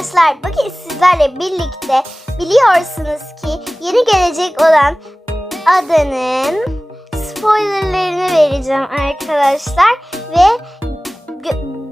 arkadaşlar bugün sizlerle birlikte biliyorsunuz ki yeni gelecek olan adanın spoilerlarını vereceğim arkadaşlar ve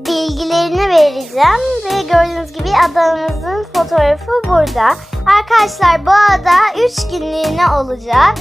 bilgilerini vereceğim ve gördüğünüz gibi adamızın fotoğrafı burada. Arkadaşlar bu ada 3 günlüğüne olacak.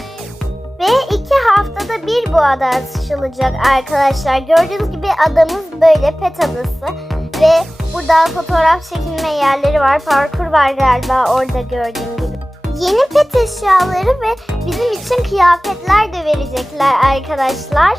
Ve iki haftada bir bu ada açılacak arkadaşlar. Gördüğünüz gibi adamız böyle pet adası. Ve burada fotoğraf çekilme yerleri var. Parkur var galiba orada gördüğüm gibi. Yeni pet eşyaları ve bizim için kıyafetler de verecekler arkadaşlar.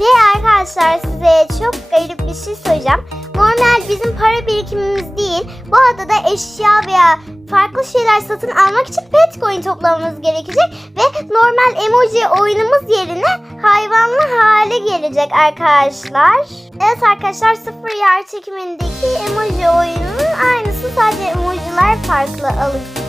Ve arkadaşlar size çok garip bir şey söyleyeceğim. Normal bizim para birikimimiz değil. Bu adada eşya veya farklı şeyler satın almak için pet coin toplamamız gerekecek. Ve normal emoji oyunumuz yerine hayvanlı hale gelecek arkadaşlar. Evet arkadaşlar sıfır yer çekimindeki emoji oyununun aynısı sadece emojiler farklı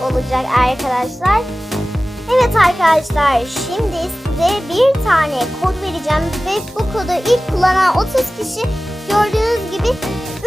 olacak arkadaşlar. Evet arkadaşlar şimdi size bir tane kod vereceğim ve bu kodu ilk kullanan 30 kişi gördüğünüz gibi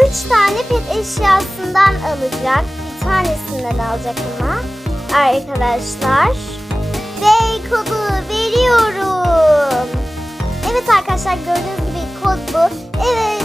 3 tane pet eşyasından alacak. Bir tanesinden alacak ama arkadaşlar. Ve kodu arkadaşlar gördüğünüz gibi kod bu. Evet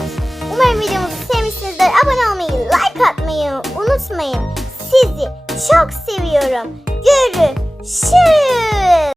umarım videomuzu sevmişsinizdir. Abone olmayı, like atmayı unutmayın. Sizi çok seviyorum. Görüşürüz.